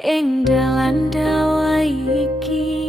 ing dalan dawa iki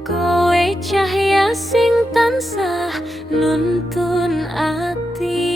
kowe cahya sing tansah nuntun ati.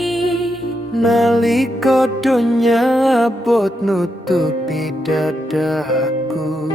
Naliko donya abot nutupi dadaku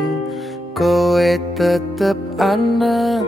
Kowe tetep ana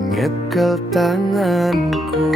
nyekel tanganku.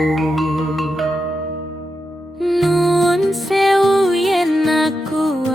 Yen aku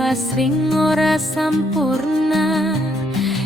asring ora sampurna.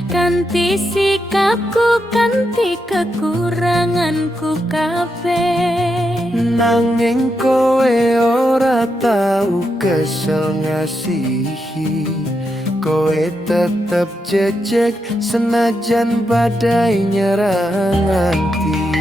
Kanti sikapku kanti kekuranganku kabeh. Nanging kowe ora tau kesel ngasihi. Kowe tetep jejek senajan badai nyerang hati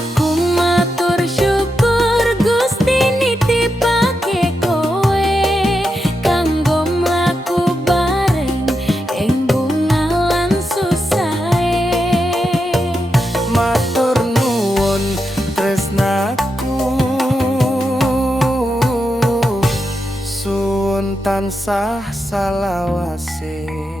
salawase Kowe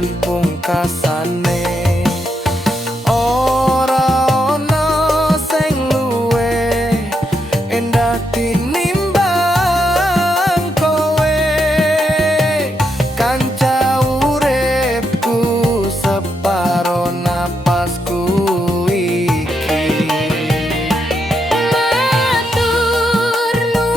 man kung kasan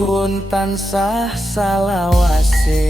suwun tansah salawase.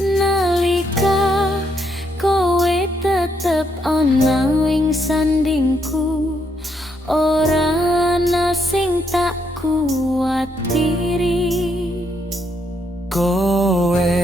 Nalika kowe tetep ana wing sandingku ora ana sing tak kuwatiri kowe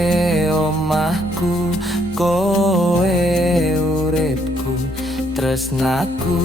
omahku kowe uripku tresnaku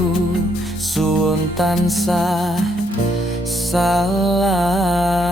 suwun tansah salawase